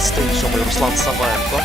37-й Руслан Савенко.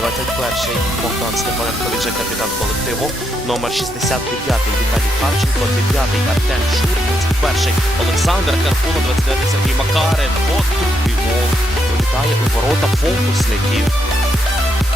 21-й Богдан Степаненко, він капітан колективу. Номер 69-й Віталій Харченко, 9-й Артем Шур, 21-й Олександр Карпула, 29-й Сергій Макарин. От другий гол. Вилітає у ворота фокусників.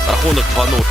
Рахунок 2-0.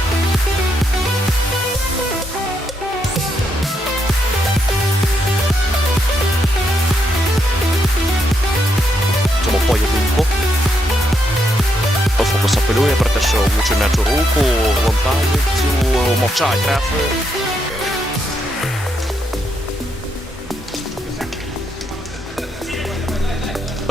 Фокус апелює про те, що влучив м'яч у руку, лонтанівцю, мовчать рефи.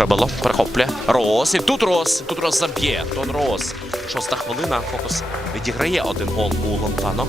Гебело перехоплює. Рос. І тут Рос. Тут Рос заб'є. Тон Рос. Шоста хвилина. Фокус відіграє один гол у Лонтано.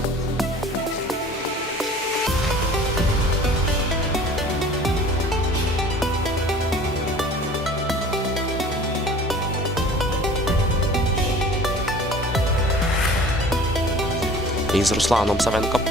І з Русланом Савенком.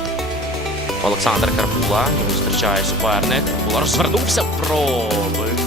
Олександр Карпула. Його зустрічає суперник. Карпула розвернувся. Пробив.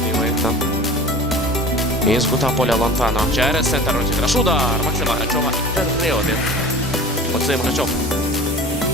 там. І з кута поля Лантана через центр розіграш. Удар Максима Грачова. 3-1. Максим Грачов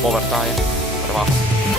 повертає. Перевагу.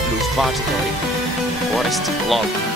Плюс 20 теорій. Користь. Лон.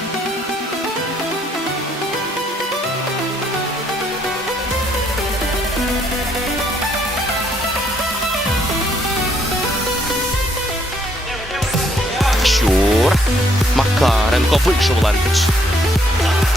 Макаренко вийшов Лендич.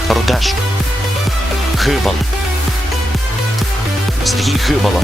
Рудешко. Гибал. Сергій Гибало.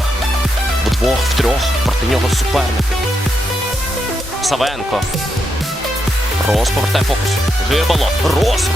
Вдвох, втрьох проти нього суперники. Савенко. Рос повертає фокус. Гибало. Рос.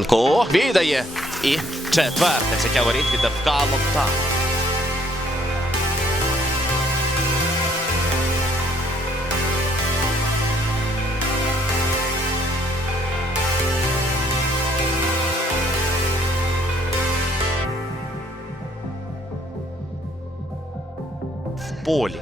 Макаренко віддає. І четверте взяття воріт від ФК Локтан. В полі.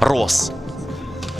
Рос.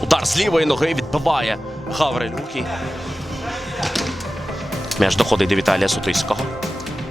Удар з лівої ноги відбиває Гаврилюки. М'яч доходить до Віталія Сутиського.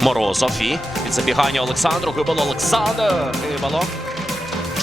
Морозов і від забігання Олександру. Гибало Олександр. Гибало.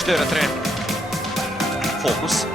4-3. Фокус.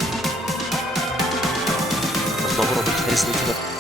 Знову робить різницю.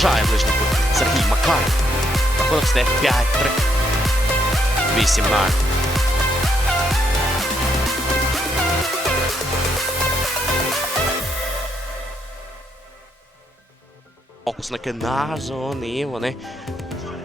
Вражає ближній. Сергій Макаренко. Рахунок стає 5-3. 18. Фокусники на зоні. Вони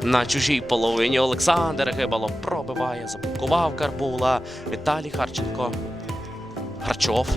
на чужій половині. Олександр Гибало пробиває, заблокував Карбула. Віталій Харченко. Харчов.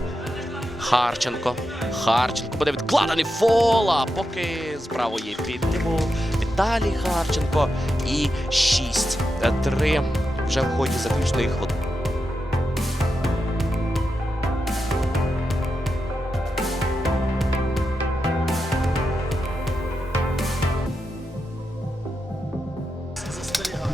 Харченко. Харченко буде відкладений фола. Поки з правої підтриму. Віталій Харченко. І 6-3 вже в ході заключної хвилини.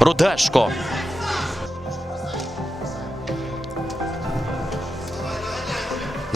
Рудешко.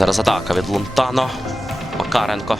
Зараз атака від Лунтано. Макаренко.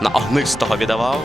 На огнистого віддавав.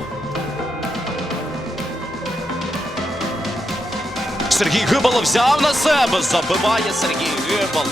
Сергій Гибало взяв на себе. Забиває Сергій Гибало.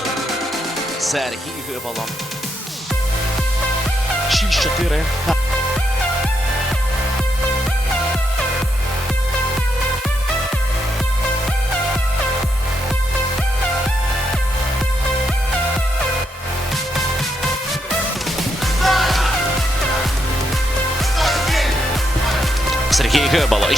Сергій Гибало. 6-4.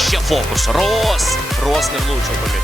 Ще фокус. Рос. Рос не влучив поміг.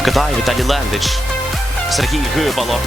Вкидає Віталій Лендич. Сергій Гибало.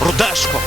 Рудешко.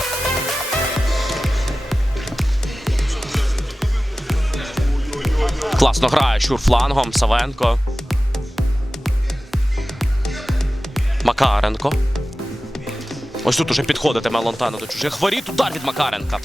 Класно грає Щур флангом. Савенко. Макаренко. Ось тут уже підходитиме Лонтана до чужих воріт. Удар від Макаренка.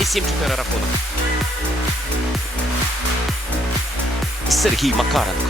І 7-4 рахунок. Сергій Макаренко.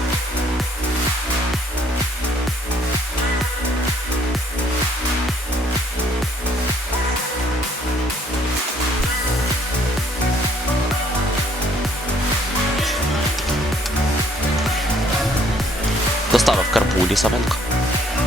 Доставив Карпулі Савенко.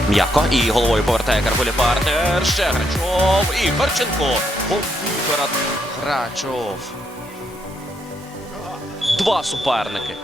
М'яко і головою повертає Карпулі партнер. Ще Грачов і Харченко. Вперед Грачов. Два суперники.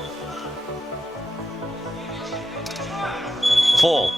Фол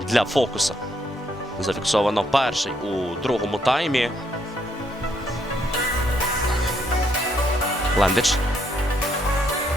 для фокуса. Зафіксовано перший у другому таймі. Лендич.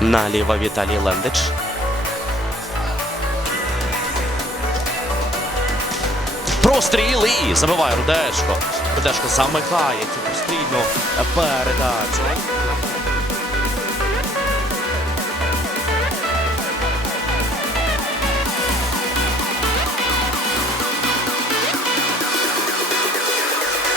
Наліво Віталій Лендич. Простріл забиває Рудешко. Рудешко замикає цю прострільну передачу.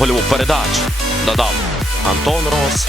Гольову передач додав Антон Рос.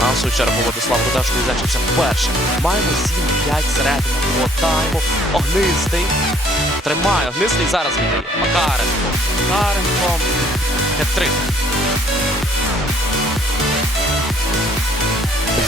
А в свою чергу Владислав Рудашко відзначився вперше. Маємо 7-5 середини тайму. Огнистий. Тримає. Огнистий зараз віддає. Макаренко. Макаренко. Хет-трик.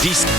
Вісім.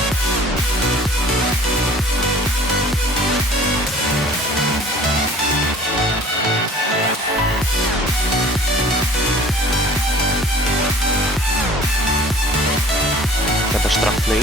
Штрафний.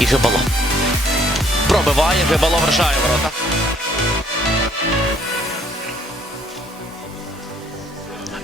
І Гибало. Пробиває, Гибало вражає ворота.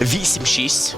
Вісім шість.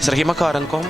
Сергій Макаренко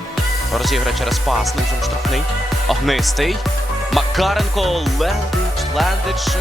розіграє через пас, низом штрафний. Огнистий. Макаренко, Лендич, Лендич.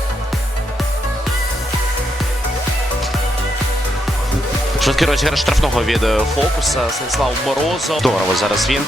Швидкий розіграш штрафного від е, фокуса Станіслав Морозов. Здорово зараз він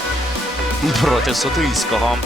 проти Сотийського.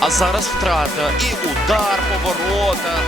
А зараз втрата і удар по воротах.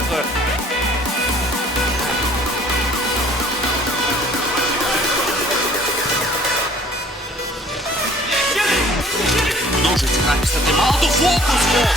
Дуже цікаві тримав до фокусу.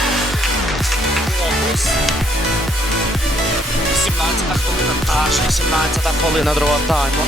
Фокус. 17 хвилина. Аж 18 хвилина другого тайму.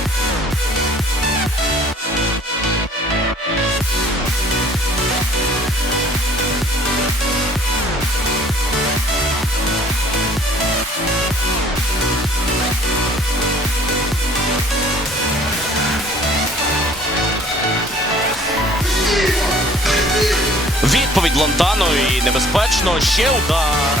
Відповідь Лонтано і небезпечно. Ще удар.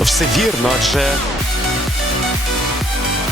Все вірно, адже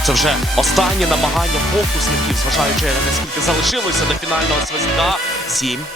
це вже останнє намагання фокусників, зважаючи на наскільки залишилося до фінального свистка. Сім.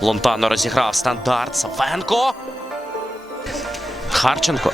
Лонтано розіграв стандарт. Савенко. Харченко.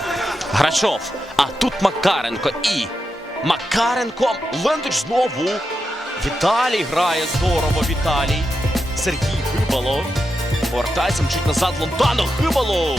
Грачов. А тут Макаренко і Макаренко. Лендич знову. Віталій грає здорово. Віталій. Сергій Гибало. Повертається, мчить назад Лонтано. Гибало.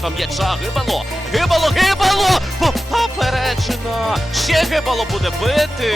Там м'яча. Гибало. Гибало, гибало. Попереджено! Ще гибало буде бити.